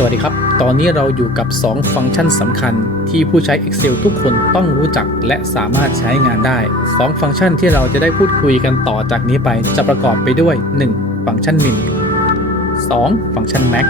สวัสดีครับ ตอนนี้เราอยู่กับ 2 ฟังก์ชันสำคัญ ที่ผู้ใช้ Excel ทุกคนต้องรู้จักและสามารถใช้งานได้ 2 ฟังก์ชันที่เราจะได้พูดคุยกันต่อจากนี้ไปจะประกอบไปด้วย 1. ฟังก์ชัน min 2. ฟังก์ชัน max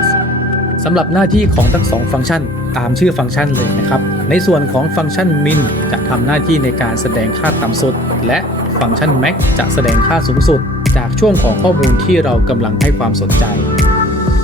สำหรับหน้าที่ของทั้ง 2 ฟังก์ชัน ตามชื่อฟังก์ชันเลยนะครับ ในส่วนของฟังก์ชัน min จะทำหน้าที่ในการแสดงค่าต่ำสุด และฟังก์ชัน max จะแสดงค่าสูงสุด จากช่วงของข้อมูลที่เรากำลังให้ความสนใจ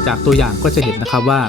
จากตัวอย่างก็จะเห็นนะครับว่า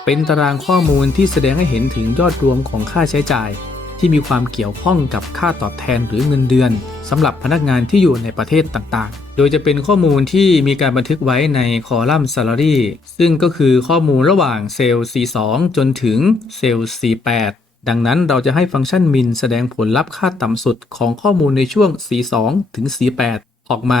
เป็นตารางข้อมูลที่แสดงให้เห็นถึงยอดรวมของค่าใช้จ่าย ที่มีความเกี่ยวข้องกับค่าตอบแทนหรือเงินเดือนสำหรับพนักงานที่อยู่ในประเทศต่างๆ โดยจะเป็นข้อมูลที่มีการบันทึกไว้ในคอลัมน์ salary ซึ่งก็คือข้อมูลระหว่างเซลล์ C2 จนถึงเซลล์ C8 ดังนั้นเราจะให้ฟังก์ชัน min แสดงผลลัพธ์ค่าต่ำสุดของข้อมูลในช่วง C2 ถึง C8 ออกมา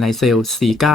ในเซลล์ C9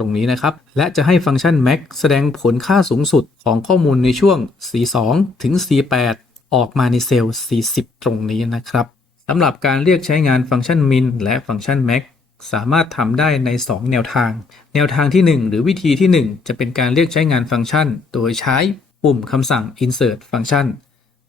ตรงนี้นะครับ และจะให้ฟังก์ชัน max แสดงผลค่าสูงสุดของข้อมูลในช่วง C2 ถึง C8 ออกมาในเซลล์ C10 ตรงนี้นะครับสำหรับการเรียกใช้งานฟังก์ชัน min และฟังก์ชัน max สามารถทำได้ใน 2 แนวทาง แนวทางที่ 1 หรือวิธีที่ 1 จะเป็นการเรียกใช้งานฟังก์ชัน โดยใช้ปุ่มคำสั่ง insert ฟังก์ชัน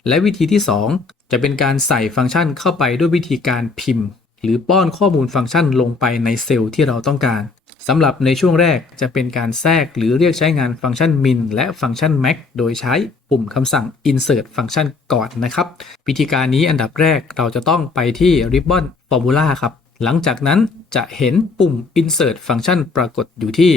และวิธีที่ 2 จะเป็นการใส่ฟังก์ชันเข้าไปด้วยวิธีการพิมพ์ หรือป้อนข้อมูลฟังก์ชันลงไปในเซลล์ที่เราต้องการ สำหรับในช่วงแรกจะเป็นการแทรกหรือเรียกใช้งานฟังก์ชัน min และฟังก์ชัน max โดยใช้ปุ่มคำสั่ง insert ฟังก์ชันก่อนนะครับ วิธีการนี้อันดับแรกเราจะต้องไปที่ ribbon formula ครับ หลังจากนั้นจะเห็นปุ่ม insert ฟังก์ชันปรากฏอยู่ที่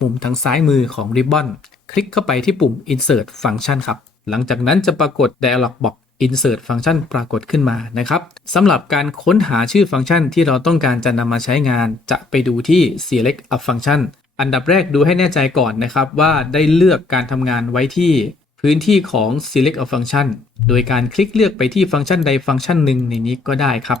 มุมทางซ้ายมือของ ribbon คลิกเข้าไปที่ปุ่ม insert ฟังก์ชันครับ หลังจากนั้นจะปรากฏ dialog box insert ฟังก์ชันปรากฏขึ้นมานะครับสำหรับการค้นหาชื่อฟังก์ชันที่เราต้องการจะนำมาใช้งาน จะไปดูที่ select a function อันดับแรกดูให้แน่ใจก่อนนะครับ ว่าได้เลือกการทำงานไว้ที่พื้นที่ของ select a function โดยการคลิกเลือกไปที่ฟังก์ชันใดฟังก์ชันหนึ่งในนี้ก็ได้ครับ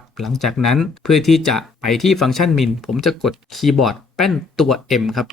หลังจากนั้นเพื่อที่จะไปที่ฟังก์ชัน min ผมจะกดคีย์บอร์ดแป้นตัว M ครับ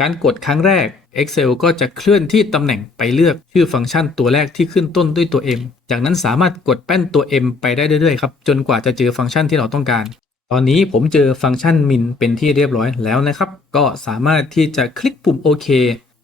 การกดครั้งแรก Excel ก็จะเคลื่อนที่ตำแหน่งไปเลือกชื่อฟังก์ชันตัวแรกที่ขึ้นต้นด้วยตัว M จากนั้นสามารถกดแป้นตัว M ไปได้เรื่อยๆครับ จนกว่าจะเจอฟังก์ชันที่เราต้องการ ตอนนี้ผมเจอฟังก์ชัน min เป็นที่เรียบร้อยแล้วนะครับ ก็สามารถที่จะคลิกปุ่มโอเค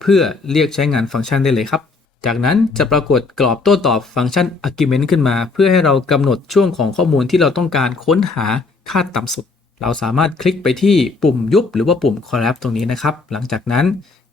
เพื่อเรียกใช้งานฟังก์ชันได้เลยครับ จากนั้นจะปรากฏกรอบโต้ตอบฟังก์ชัน argument ขึ้นมา เพื่อให้เรากำหนดช่วงของข้อมูลที่เราต้องการค้นหาค่าต่ำสุด เราสามารถคลิกไปที่ปุ่มยุบหรือว่าปุ่ม collapse ตรงนี้นะครับ หลังจากนั้น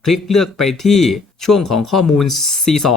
คลิกเลือกไปที่ช่วงของข้อมูล C2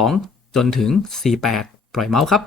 จนถึง C8 ปล่อยเมาส์ครับ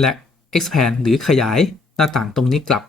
และ expand หรือขยายหน้าต่างตรงนี้กลับ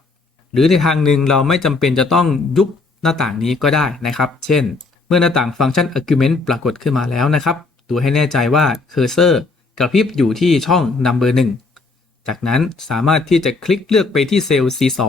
หรือในทางหนึ่งเราไม่จำเป็นจะต้องยุบหน้าต่างนี้ก็ได้นะครับ เช่น เมื่อหน้าต่างฟังก์ชัน argument ปรากฏขึ้นมาแล้วนะครับ ดูให้แน่ใจว่า cursor กระพริบอยู่ที่ช่อง number 1จากนั้นสามารถที่จะคลิกเลือกไปที่เซลล์ C2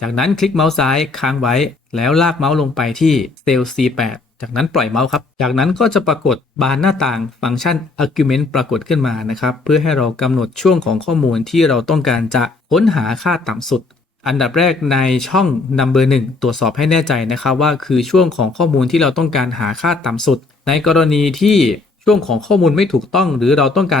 จากนั้นคลิกเมาส์ซ้ายค้างไว้ แล้วลากเมาส์ลงไปที่เซลล์ C8 จากนั้นปล่อยเมาส์ครับ จากนั้นก็จะปรากฏบานหน้าต่างฟังก์ชัน argument ปรากฏขึ้นมานะครับ เพื่อให้เรากำหนดช่วงของข้อมูลที่เราต้องการจะค้นหาค่าต่ำสุด อันดับแรกในช่อง number 1 ตรวจสอบให้แน่ใจนะครับว่าคือช่วงของข้อมูลที่เราต้องการหาค่าต่ำสุด ในกรณีที่ช่วงของข้อมูลไม่ถูกต้อง หรือเราต้องกา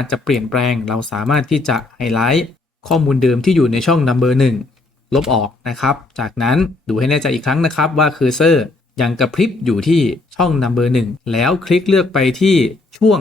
รจะเปลี่ยนแปลง เราสามารถที่จะไฮไลท์ข้อมูลเดิมที่อยู่ในช่อง number 1 ลบออกนะครับ จากนั้นดูให้แน่ใจอีกครั้งนะครับ ว่า cursor ยังกระพริบอยู่ที่ช่อง number 1 แล้วคลิกเลือกไปที่ช่วง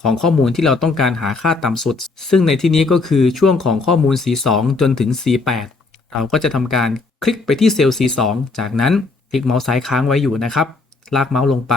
ของข้อมูลที่เราต้องการหาค่าต่ำสุด ซึ่งในที่นี้ก็คือช่วงของข้อมูล C2 จนถึง C8 เราก็จะทำการคลิกไปที่เซลล์ C2 จากนั้นคลิกเมาส์ซ้ายค้างไว้อยู่นะครับ ลากเมาส์ลงไป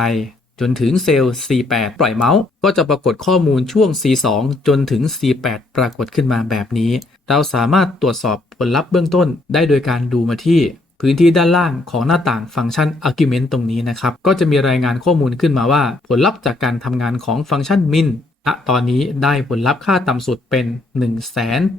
จนถึงเซลล์ C8 ปล่อยเมาส์ ก็จะปรากฏข้อมูลช่วง C2 จนถึง C8 ปรากฏขึ้นมาแบบนี้ เราสามารถตรวจสอบผลลัพธ์เบื้องต้นได้โดยการดูมาที่พื้นที่ด้านล่างของหน้าต่างฟังก์ชัน argument ตรงนี้นะครับ ก็จะมีรายงานข้อมูลขึ้นมาว่า ผลลัพธ์จากการทำงานของฟังก์ชัน min ณตอนนี้ได้ผลลัพธ์ค่าต่ำสุดเป็น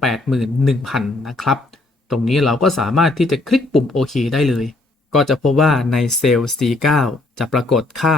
181,000 นะครับ ตรงนี้เราก็สามารถที่จะคลิกปุ่มโอเคได้เลย ก็จะพบว่าในเซลล์ C9 จะปรากฏค่า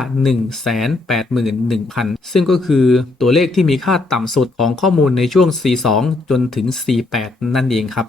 181,000 ซึ่งก็คือตัวเลขที่มีค่าต่ำสุดของข้อมูลในช่วง C2 จนถึง C8 นั่นเองครับ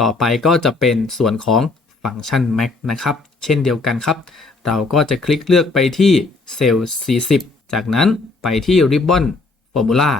ต่อไปก็จะเป็นส่วนของฟังก์ชัน max นะครับ เช่นเดียวกันครับ เราก็จะคลิกเลือกไปที่เซลล์ C10 จากนั้นไปที่ ribbon formula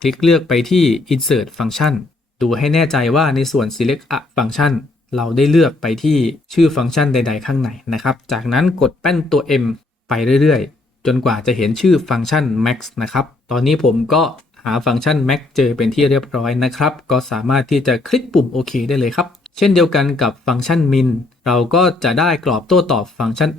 คลิกเลือกไปที่ insert function ดูให้แน่ใจว่าในส่วน select a function เราได้เลือกไปที่ชื่อฟังก์ชันใด ๆ ข้างในนะครับ จากนั้นกดแป้นตัว M ไปเรื่อยๆ จนกว่าจะเห็นชื่อฟังก์ชัน max นะครับ ตอนนี้ผมก็หาฟังก์ชัน max เจอเป็นที่เรียบร้อยนะครับ ก็สามารถที่จะคลิกปุ่มโอเคได้เลยครับ เช่นเดียวกันกับฟังก์ชัน min เราก็จะได้กรอบโต้ตอบฟังก์ชัน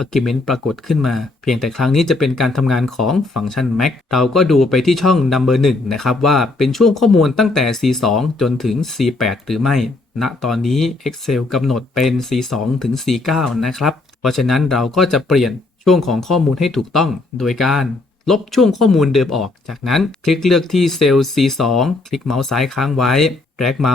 argument ปรากฏขึ้นมา เพียงแต่ครั้งนี้จะเป็นการทำงานของฟังก์ชัน max เราก็ดูไปที่ช่อง number 1นะครับว่าเป็นช่วงข้อมูลตั้งแต่ c2 จนถึง c8 หรือไม่ ณ ตอนนี้ Excel กำหนดเป็น c2 ถึง c9 นะครับ เพราะฉะนั้นเราก็จะเปลี่ยนช่วงของข้อมูลให้ถูกต้องโดยการ ลบช่วงข้อมูลเดิมออก จากนั้นคลิกเลือกที่เซลล์ C2 คลิกเมาส์ซ้ายค้างไว้แดรกเมา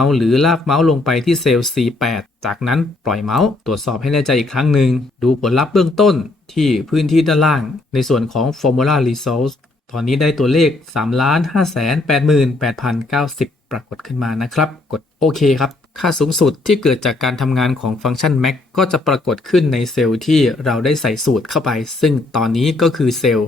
ส์หรือลากเมาส์ลงไปที่เซลล์ C8 จากนั้นปล่อยเมาส์ตรวจสอบให้แน่ใจอีกครั้งหนึ่ง ดูผลลัพธ์เบื้องต้นที่พื้นที่ด้านล่าง ในส่วนของ Formula Results ตอนนี้ได้ตัวเลข 3 5 8 8 0 9 0 ปรากฏขึ้นมานะครับ กดโอเคครับ ค่าสูงสุดที่เกิดจากการทำงานของฟังก์ชัน max ก็จะปรากฏขึ้นในเซลล์ที่เราได้ใส่สูตรเข้าไป ซึ่งตอนนี้ก็คือเซลล์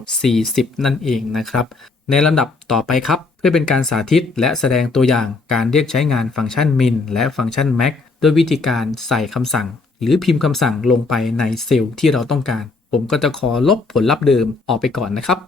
40 นั่นเองนะครับ ในลำดับต่อไปครับ เพื่อเป็นการสาธิตและแสดงตัวอย่างการเรียกใช้งานฟังก์ชัน min และฟังก์ชัน max โดยวิธีการใส่คำสั่ง หรือพิมพ์คำสั่งลงไปในเซลล์ที่เราต้องการ ผมก็จะขอลบผลลัพธ์เดิมออกไปก่อนนะครับ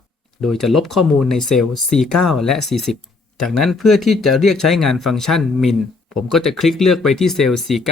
โดยจะลบข้อมูลในเซลล์ C9 และ C10 จากนั้นเพื่อที่จะเรียกใช้งานฟังก์ชัน min ผมก็จะคลิกเลือกไปที่เซลล์ C9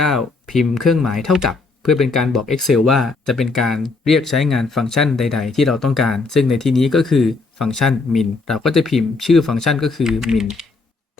พิมพ์เครื่องหมายเท่ากับ เพื่อเป็นการบอก Excel ว่าจะเป็นการเรียกใช้งานฟังก์ชันใด ๆ ที่เราต้องการ ซึ่งในที่นี้ก็คือฟังก์ชัน min เราก็จะพิมพ์ชื่อฟังก์ชันก็คือ min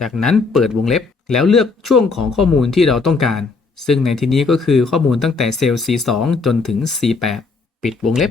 จากนั้นเปิดวงเล็บแล้วเลือกช่วงของข้อมูลที่เราต้องการ ซึ่งในที่นี้ก็คือข้อมูลตั้งแต่เซลล์ C2 จนถึง C8 ปิดวงเล็บ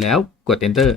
แล้วกด enter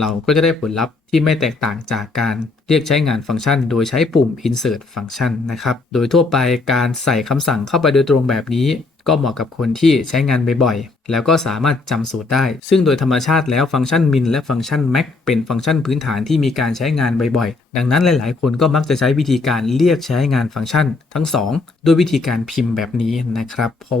เราก็จะได้ผลลัพธ์ที่ไม่แตกต่างจากการเรียกใช้งานฟังก์ชัน โดยใช้ปุ่ม insert function นะครับ โดยทั่วไปการใส่คำสั่งเข้าไปโดยตรงแบบนี้ ก็เหมาะกับคนที่ใช้งานบ่อยๆ แล้วก็สามารถจำสูตรได้ ซึ่งโดยธรรมชาติแล้วฟังก์ชัน min และฟังก์ชัน max เป็นฟังก์ชันพื้นฐานที่มีการใช้งานบ่อยๆ ดังนั้นหลายๆ คนก็มักจะใช้วิธีการเรียกใช้งานฟังก์ชัน ทั้งสองด้วยวิธีการพิมพ์แบบนี้นะครับ เพราะ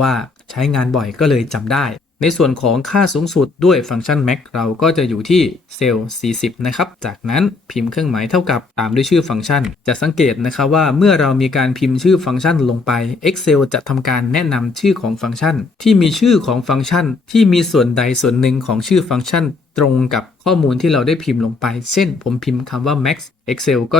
ว่าใช้งานบ่อยก็เลยจำได้ ในส่วนของค่าสูงสุดด้วยฟังก์ชัน max เราก็จะอยู่ที่เซลล์40 นะครับ จากนั้นพิมพ์เครื่องหมายเท่ากับตามด้วยชื่อฟังก์ชัน จะสังเกตนะครับว่าเมื่อเรามีการพิมพ์ชื่อฟังก์ชันลงไป Excel จะทำการแนะนำชื่อของฟังก์ชัน ที่มีชื่อของฟังก์ชัน ที่มีส่วนใดส่วนหนึ่งของชื่อฟังก์ชัน ตรงกับข้อมูลที่เราได้พิมพ์ลงไป เช่น ผมพิมพ์คำว่า max Excel ก็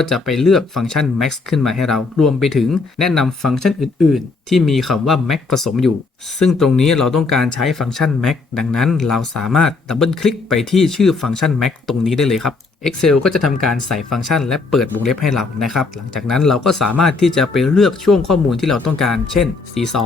จะไปเลือกฟังก์ชัน max ขึ้นมาให้เรา รวมไปถึงแนะนำฟังก์ชันอื่น ๆ ที่มีคำว่า max ผสมอยู่ ซึ่งตรงนี้เราต้องการใช้ฟังก์ชัน max ดังนั้นเราสามารถดับเบิลคลิกไปที่ชื่อฟังก์ชัน max ตรงนี้ได้เลยครับ Excel ก็จะทำการใส่ฟังก์ชันและเปิดวงเล็บให้เรานะครับ หลังจากนั้นเราก็สามารถที่จะไปเลือกช่วงข้อมูลที่เราต้องการ เช่น C2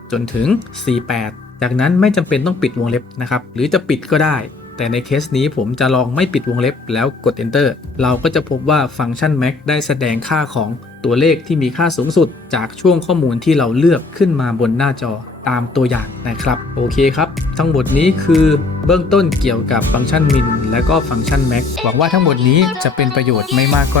จนถึง C8 จากนั้นไม่จำเป็นต้องปิดวงเล็บนะครับ หรือจะปิดก็ได้ แต่ในเคสนี้ผมจะลองไม่ปิดวงเล็บแล้วกด enter เราก็จะพบว่าฟังก์ชัน max ได้แสดงค่าของตัวเลขที่มีค่าสูงสุด จากช่วงข้อมูลที่เราเลือกขึ้นมาบนหน้าจอตามตัวอย่างนะครับ โอเคครับ ทั้งหมดนี้คือเบื้องต้นเกี่ยวกับฟังก์ชัน min และก็ฟังก์ชัน max หวังว่าทั้งหมดนี้จะเป็นประโยชน์ไม่มากก็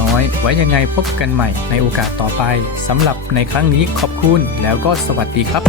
น้อย ไว้ยังไงพบกันใหม่ในโอกาสต่อไปสำหรับในครั้งนี้ขอบคุณแล้วก็สวัสดีครับ